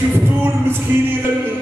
شفتوا المسكين يغني.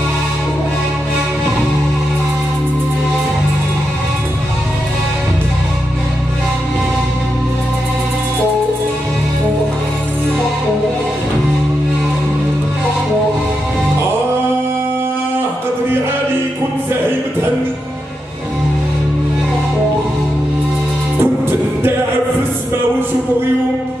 نسمع ونشوف غيوم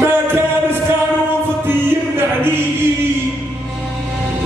ما كانش قانون في يمنعني.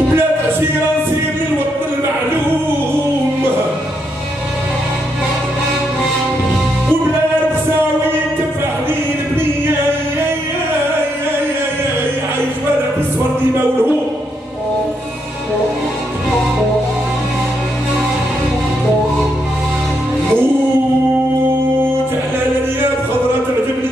وبلاد عشيره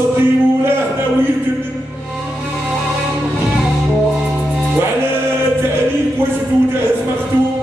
صدي مولاهنا ويردنا وعلى تأليف وجد وجاهز مختوم.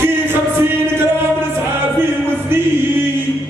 في خمسين جرام نسعى فيه وزني.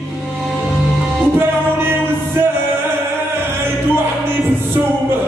وباعوني والزايد وعني في السومه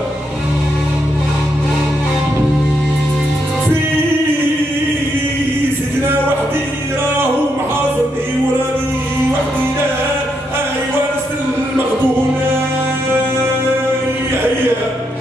Hallelujah.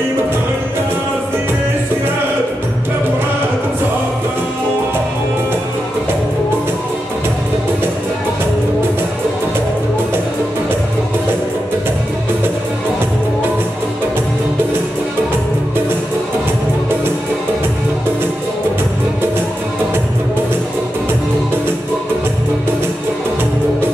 dream